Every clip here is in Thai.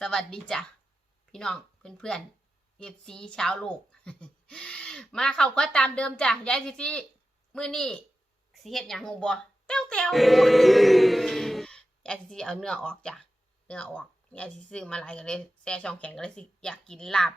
สวัสดีจ้ะพี่น้องเพื่อนๆเอฟซีชาวโลก มาเข้าก็ตามเดิมจ้ะยายซิซี่มื้อนี้สิเฮ็ดหยังงูบ่เต้วเต้วยายซิซี่เอาเนื้อออกจ้ะเนื้อออกยายซิซื้อมาหลายก็เลยแช่ช่องแข็งก็เลยสิอยากกินลาบ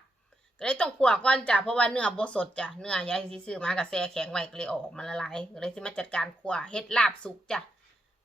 ก็เลยต้องขัวก่อนจ้ะเพราะว่าเนื้อบ่สดจ้ะเนื้อยายซิซื้อมากับแช่แข็งไว้ก็เลยออกมาละลายก็เลยสิมาจัดการขัวเฮ็ดลาบสุกจ้ะ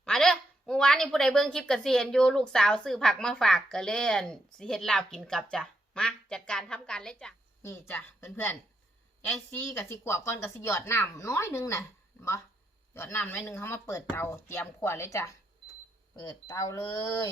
มาเด้อ เมื่อวานนี้ผู้ใดเบิ่งคลิปกเกษียณอยู่ลูกสาวซื้อผักมาฝากก็เล่นสิเฮ็ดลาบกินกับจ้ะมาจัดการทำการเลยจ้ะนี่จ้ะเพื่อนๆยายซีกับสิขวบก่อนกับสิหยอดน้ำน้อยหนึงน่ะบ่หยอดน้ำน้อยหนึงเขามาเปิดเตาเตรียมขวดเลยจ้ะเปิดเตาเลย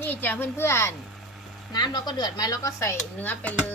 นี่จ้ะเพื่อนๆน้ำเราก็เดือดไหมเราก็ใส่เนื้อไปเล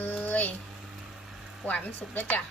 ยขวดมันสุกแล้วจ้ะ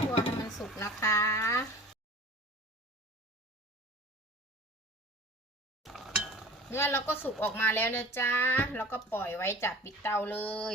คั่วให้มันสุกนะคะ เนื้อเราก็สุกออกมาแล้วนะจ๊ะแล้วก็ปล่อยไว้จัดปิดเตาเลย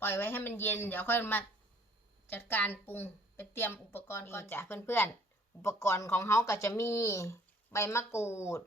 ปล่อยไว้ให้มันเย็น เดี๋ยวค่อยมาจัดการปรุงไปเตรียมอุปกรณ์ก่อนจ้ะเพื่อนๆ อุปกรณ์ของเขาก็จะมีใบมะกรูด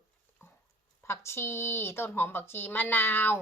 ผักชี ต้นหอมผักชีมะนาว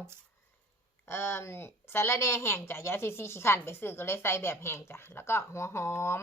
เอ่อสาระแหน่แห้งจ้ะยาซีซีขี้ขันไปซื้อก็เลยใส่แบบแห้งจ้ะแล้วก็หัวหอม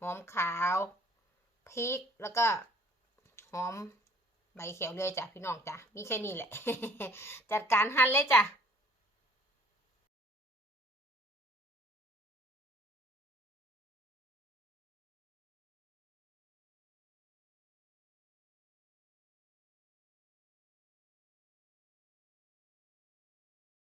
หอมขาวพริกแล้วก็หอม ใบเขียวเลยจ้ะพี่น้องจ้ะมีแค่นี้แหละ จัดการหั่นเลยจ้ะ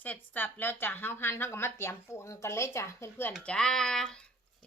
เสร็จสับแล้วจ้ะเฮาหั่นเฮาก็มาเตรียมปรุงกันเลยจ้ะเพื่อนๆจ้า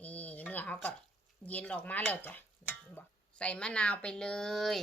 นี่เนื้อเฮาก็เย็นออกมาแล้วจ้ะเห็นบ่ ใส่มะนาวไปเลย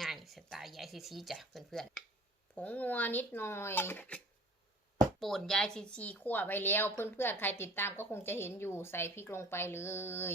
ง่ายๆสไตล์ยายซีซีจ้ะเพื่อนๆผงงัวนิดหน่อยป่นยายซีซีคั่วไปแล้ว เพื่อนๆใครติดตามก็คงจะเห็นอยู่ใส่พริกลงไปเลย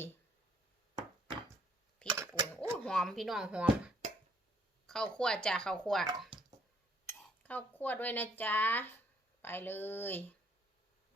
พริกป่นโอ้หอมพี่น้องหอมข้าวคั่วจ้ะข้าวคั่วข้าวคั่วด้วยนะจ๊ะไปเลย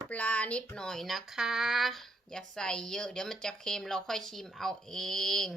ปลานิดหน่อยนะคะ อย่าใส่เยอะ เดี๋ยวมันจะเค็มเราค่อยชิมเอาเอง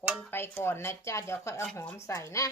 คนไปก่อนนะจ้าเดี๋ยวค่อยเอาหอมใส่นะ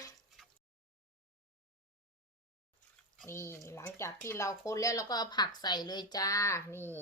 นี่หลังจากที่เราคนแล้วเราก็เอาผักใส่เลยจ้า นี่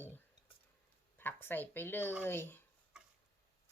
ผักใส่ไปเลย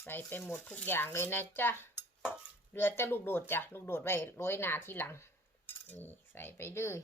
ใส่ไปหมดทุกอย่างเลยนะจ้าเหลือแต่ลูกโดดจ้ะลูกโดดไว้โรยหนาที่หลัง นี่ใส่ไปเลย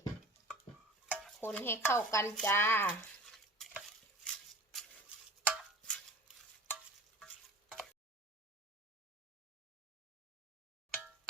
คนให้เข้ากันจ้า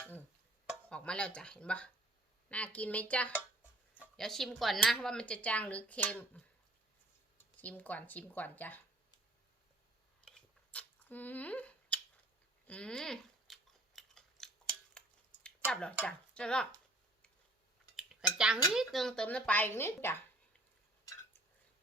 อืม ออกมาแล้วจ้ะเห็นปะน่ากินไหมจ้ะเดี๋ยวชิมก่อนนะ ว่ามันจะจางหรือเค็ม ชิมก่อนชิมก่อนจ้ะอืมอืมจับหรอจ้ะจับแล้วกระจังนิดนึงเติมน้ำปลาอีกนิดจ้ะ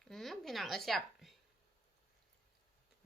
อืมพี่น้องเออแซ่บ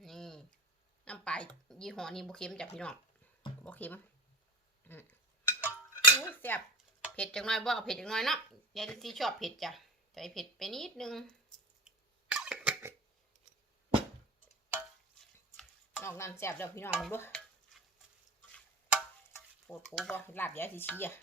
นี่น้ำปลายี่ห้อนี้บุเค็มจ้ะพี่น้องบุเค็มอืม แซ่บเผ็ดจังน่อยบ่เอาเผ็ดจังน่อยเนาะยายที่ชอบเผ็ดจ้ะใส่เผ็ดไปนิดนึงนอกนั้นแซ่บแล้วพี่น้องดูโอ้โหบ่ลาบยายสีชี้อะ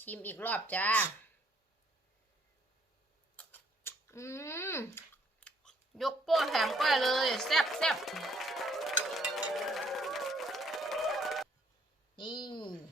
ชิมอีกรอบจ้า อืม แถมก้อยเลย แซ่บแซ่บนี่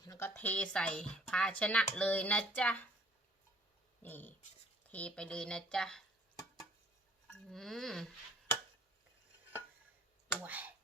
แล้วก็เทใส่ภาชนะเลยนะจ๊ะ นี่ เทไปเลยนะจ๊ะ อืมว้าย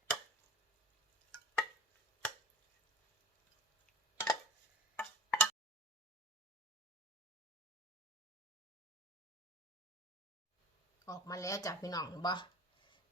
ออกมาแล้วจ้ะพี่น้องบ่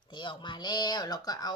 เทออกมาแล้วเราก็เอา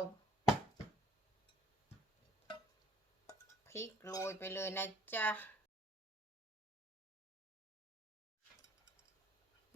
พริกโรยไปเลยนะจ๊ะ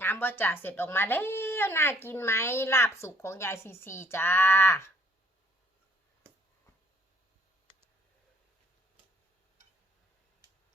งามบ่จ่าเสร็จออกมาแล้วน่ากินไหมลาบสุกของยายซีซีจ้า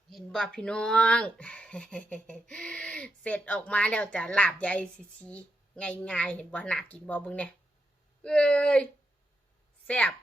เห็นบ่พี่น้อง เสร็จออกมาแล้วจ้ะลาบใหญ่สีสี ง่ายๆเห็นบ่น่ากินบ่เบึงเนี่ยเอ้ยแซ่บ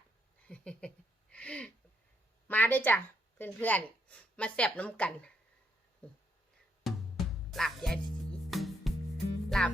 มาเด้วยจ้ะเพื่อนๆ มาแซ่บน้ำกัน ลาบยายสีลาบ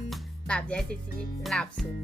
ลาบยายสีสีลาบสุก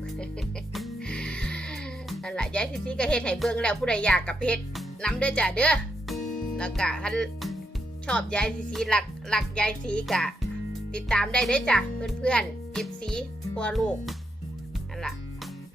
นั่นแหละยายสีสีก็เฮ็ดให้เบิ่งแล้วผู้ใดอยากกับเฮ็ดน้ำเด้อจ้ะเด้อแล้วก็ท่านชอบยายสีสีรักรักยายสีกะติดตามได้เด้อจ้ะเพื่อนเพื่อนเอฟซี ทั่วโลกนั่นแหละ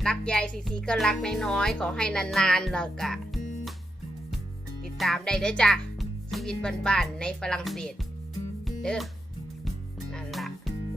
รักยายสีสีก็รักน้อยๆขอให้นานๆแล้วก็ติดตามได้เด้อจ้ะชีวิตบ้านๆในฝรั่งเศสเด้อนั่นละ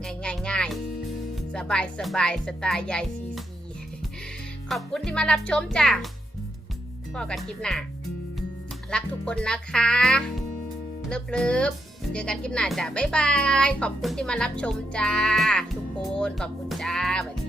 ง่ายง่ายง่ายสบายสบายสไตล์ยายซีซี ขอบคุณที่มารับชมจ้าพ่อกันคลิปหน้ารักทุกคนนะคะ เลิฟเลิฟเจอกันคลิปหน้าจ้าบ๊ายบาย ขอบคุณที่มารับชมจ้า ทุกคน ขอบคุณจ้าสวัสดีจ้า